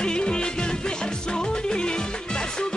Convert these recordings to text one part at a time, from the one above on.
طريق قلبي بعسو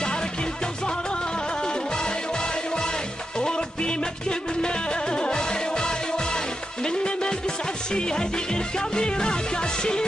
شعرك انت وزهران واي واي واي. وربي ما كتبنا. واي واي واي. من ما هذه غير caméra cachée.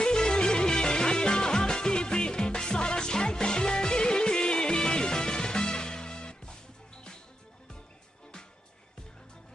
النهار تيفي صار شحال تحلالي.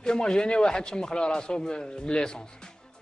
imaginez واحد شمخ له راسو ب l'essence.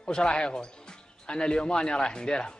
واش راح يقول؟ أنا اليوم راني رايح نديرها.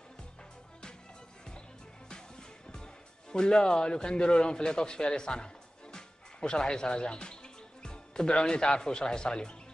ولا لو كان نديروا لهم Fly-Tox فيها اللي صنع واش راح يصير جام تبعوني تعرفوا واش راح يصير اليوم.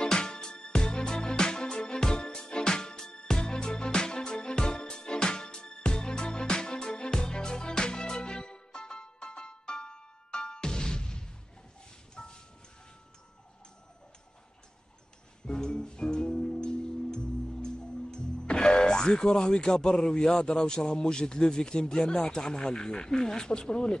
زيكو راه يقابر ويا درا واش راه موجد لو فيكتيم ديالنا تاع نهار اليوم اصبر اصبر ولد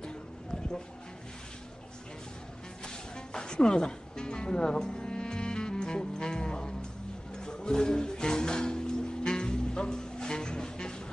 شنو هذا؟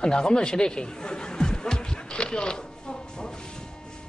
أنا غمر شريكي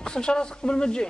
خصك راسك قبل ما تجي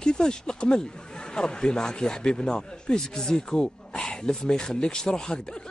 كيفاش القمل ربي معاك يا حبيبنا. بيسك زيكو. أحلف ما يخليكش تروح هكذاك.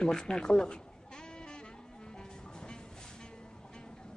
صبر ما تقلقش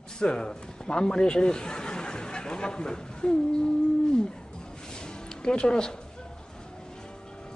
بزاف معمر يا. طلعت راسك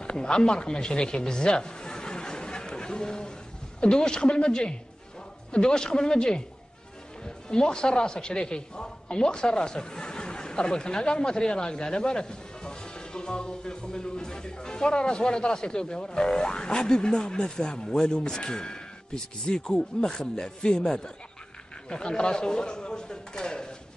راك معمر كمان شريكي بزاف. دوشت قبل ما تجي. دوشت قبل ما تجي. مو اخسر راسك شريكي. مو اخسر راسك. قال ما تري هكذا على بالك ورا رأس ولد راسي تلوبي ورا. حبيبنا ما فاهم والو مسكين. بيسك زيكو ما خلى فيه ما دار لو كنت راسي ولك؟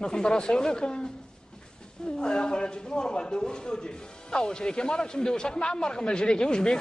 لو كنت راسي ولك؟ يا اخويا جيت نورمال دوشت وجيت اول شريكي ما راكش مدوش راك معمر قبل شريكي واش بيك؟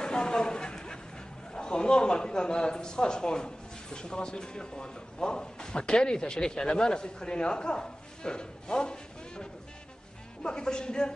أخو نورمال كيف ما تمسخاش خويا واش انت راسي فيه خويا ها ما كارثه شريكي على بالك. راسي تخليني هكا ها؟ وما كيفاش ندير؟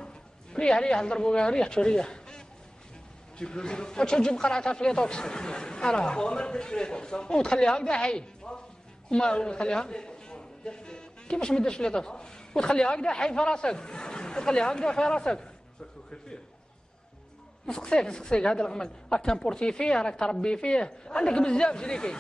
ريح ريح ضربوا ريح شو ريح. جيب له زيرو وتشوف تجيب قرعتها في ما ها وتخليها هكذا حي وما وتخليها. كيفاش ما ديرش في ليتوكس وتخليها هكذا حي في راسك. وتخليها هكذا في راسك. نسقسيك نسقسيك هذا الغمل راك تنبورتي فيه راك تربي فيه. عندك بزاف فيه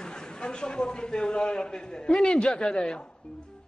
منين جاك هذايا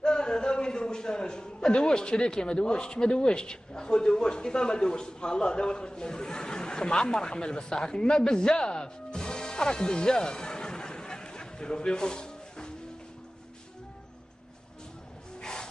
لا لا لا وين دوشت أنا؟ شوف. ما دوشت شريكي ما دوشت ما دوشت اخو دوشت. كيف ما دوشت؟ سبحان الله. خرجت ما دوشت معمر غمل بصح ما بزاف. راك بزاف.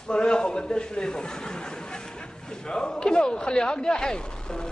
مرة يا أخو ما كيف خليها هكذا حي ما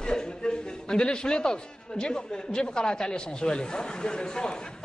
ديرش ما ديرش Fly-Tox ما نديرليش Fly-Tox جيب جيب القرعه تاع l'essence وليد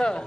آه.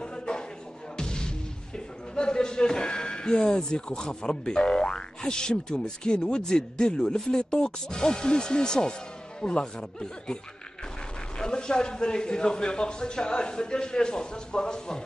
يا زيكو خاف ربي. حشمتو مسكين وتزيد دير له ال Fly-Tox en plus l'essence والله غير ربي يهديه. ما تشعلش briquet زيد له Fly-Tox ما تشعلش ما ديرش l'essence اصبر اصبر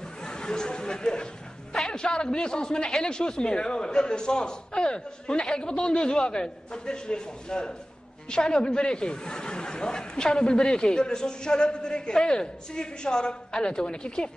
l'essence ما ديرش. طيب شعرك ب l'essence ما نحيلك شو اسمه؟ دير l'essence آه ونحيك ب tondeuse واقع ما ديرش l'essence لا لا. نشعلوه بال briquet. نشعلوه بال briquet. دير l'essence وش على بدريكي إيه. سيدي في شعرك. على تو أنا كيف؟ كيف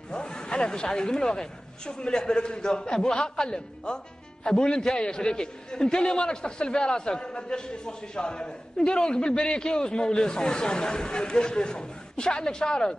على في شعري قبل واقع شوف مليح بالك تلقاه. أبوها قلب. ها؟ أبو انت يا شريكي. أنت اللي ما راكش تغسل فيها راسك. ما ديرش l'essence في شعري أنا. نديروا لك بال briquet واسمه l'essence ما ديرش l'essence نشعل لك شعرك.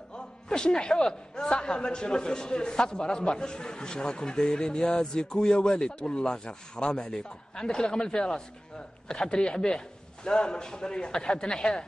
باش نحوه. صح. اصبر اصبر. واش راكم دايرين يا زيكو يا والد؟ والله غير حرام عليكم. عندك الغمل في راسك. راك حاب تريح به لا ما نحب نريح حاب تنحيه؟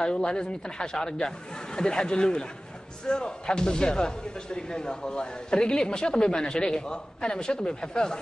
أي والله لازم يتنحى شعرك كاع هذه الحاجة الأولى. زيرو. تحب بزاف كيفاش لنا والله يا الرجليك ماشي طبيب أنا شريكي أنا ماشي طبيب حفاف.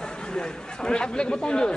نحفف لك بال tondeuse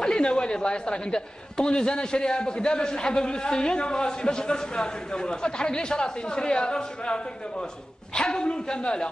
خلينا والد الله يسترك أنت tondeuse أنا نشريها بكدا باش نحفف للسيد باش ما تقدرش معاك تقدر ولا ما تحرقليش راسي؟ ما نشريها. تقدرش معاك شيء حفظ لون كماله.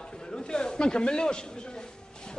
ما نكملوش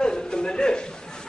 إيه ما تكمليش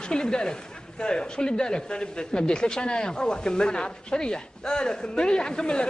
شكون اللي بدأ لك؟ نتايا شكون اللي بدا لك اللي بديت ما بديتلكش انايا روح كمل أنا عارف. شريح. لا لا كمل ريح نكمل لك.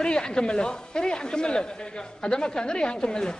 ريح نكمل لك. ريح نكمل لك. هذا مكان ريح نكمل لك.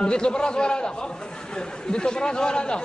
بديت له بالرازوار هذا. بديت له بالرازوار هذا.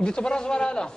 بديت له بالرازوار هذا.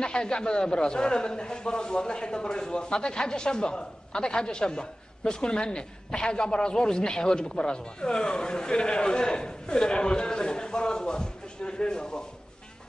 نحي كاع بالرازوار أنا ما نحيش بال rasoir نحيتها بال rasoir نعطيك حاجة شابة. نعطيك حاجة شابة. باش تكون مهني. نحي كاع بال rasoir وزيد نحي حواجبك بال rasoir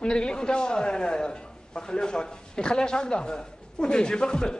ونريق لك انت أنا ما نخليوش هكا ما تخليهاش هكذا وانت تجيب خدمه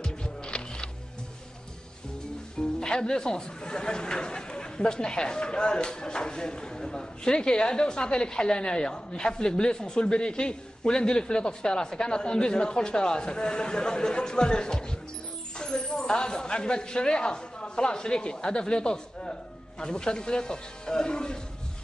نحي ب l'essence باش نحيها لا لا شريكي هذا واش نعطي لك حل انايا نحف لك ب l'essence وال briquet ولا ندير لك Flytox في راسك أنا tondeuse ما تدخلش في راسك لا هذا ما عجبتكش الريحه خلاص شريكي هذا Flytox ما عجبكش هذا ال Flytox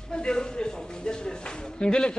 ما نديروش l'essence ما نديرش ندير لك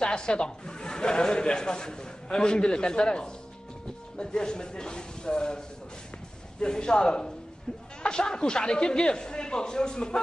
تاع l'acétone واش ندير لك؟ التراس ما ديرش ما ديرش دير في شعرك. شعرك وشعري كيف كيف؟ Flytox واش اسمك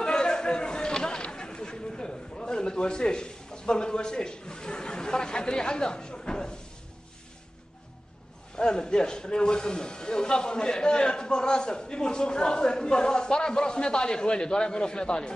لا ما تواسيش. أصبر ما تواسيش. راك حد ريحه هكذا لا ما ديرش. خليه هو يكمل كبر راسك. يموت راسك. وراي brosse métallique وليد وراي brosse métallique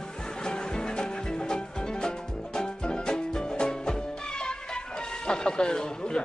تحط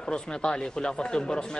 brosse ميطاليك ولا حط بروس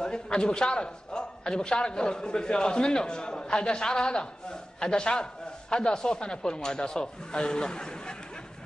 عليك عجبك شعرك؟ عجبك شعرك؟ خذ منه؟ هذا شعر هذا؟ هذا شعر؟ هذا صوف أنا فولمو هذا صوف. أي والله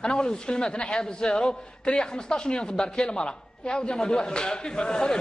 أنا لك كلمات نحيها بالزيرو تريح 15 يوم في الدار كي المرأة. يعاود يموت واحد. خرج.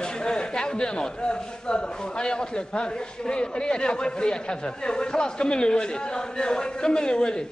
يعاود يموت هيا قلت لك ها؟ ريا تحفف ريا تحفف خلاص كمل لي وليد. كمل لي وليد.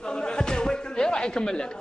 راح يكمل لك.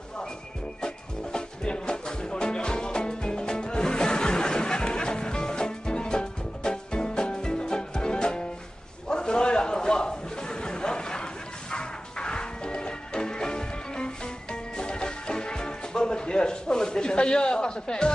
هيا قاسك فين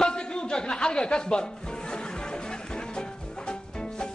قاسك في وجهك نحرقك اصبر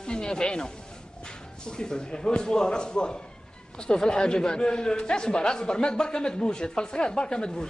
اني في عينه وكيف نحي اصبر اصبر قصده في الحاجبات. اصبر اصبر ما بركة ما تبوش تفلسغات بركة ما تبوش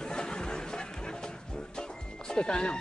قصدك أنا؟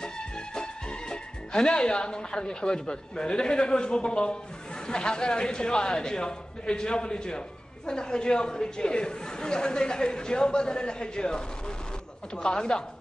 هنايا أنا نحرق لك حواجبك ما نحي الحواجب بالله. اسمعها غير هذه نحي تبقى جهه هذه. جهه نحي جهه خلي جهه نحي جهه وخلي جهه عندي نحي جهه وبعد أنا نحي جهه وتبقى هكذا؟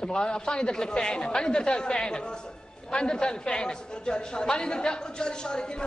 تبغى ابصاني درت لك في عينك أنا درتها لك في عينك. درتها لك في عينك. رجع لي شعري أنا درتها- رجع لي شعري كيما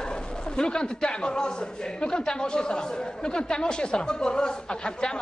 لو كانت تعمى راسك لو كانت تعمى وش يصرى لو كانت تعمى وش يصرى كبر راسك راك حاب تعمى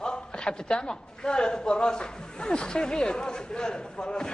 راك حاب تتعمى لا لا كبر راسك أنا سخسي فيك راسك لا لا كبر راسك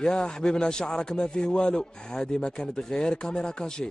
يا حبيبنا شعرك ما فيه والو. هذه ما كانت غير كاميرا كاشي.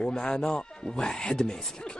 ومعنا واحد ما يسلك.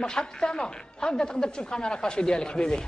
ماك حاب تتعمى هكذا تقدر تشوف caméra cachée ديالك حبيبي.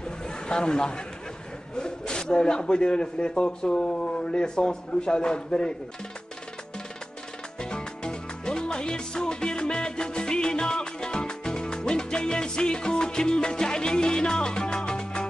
دار الله. يحبوا يديروا لي Flytox و l'essence تدوش على ال briquet. سوبر ما درت فينا وانت يا زيكو كملت علينا.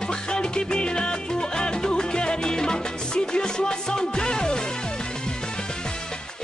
فخة الكبيرة فؤاد وكريمة ستوديو 62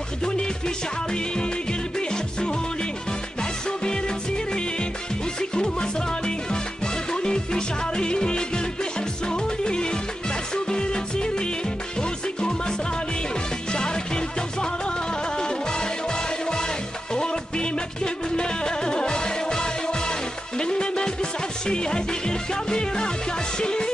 وخدوني في شعري قلبي حبسوني مع السوبر تسيري وزيكو مصراني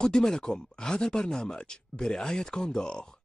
قدم لكم هذا البرنامج برعاية كوندور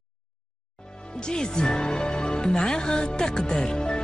جيزي. معاها تقدر.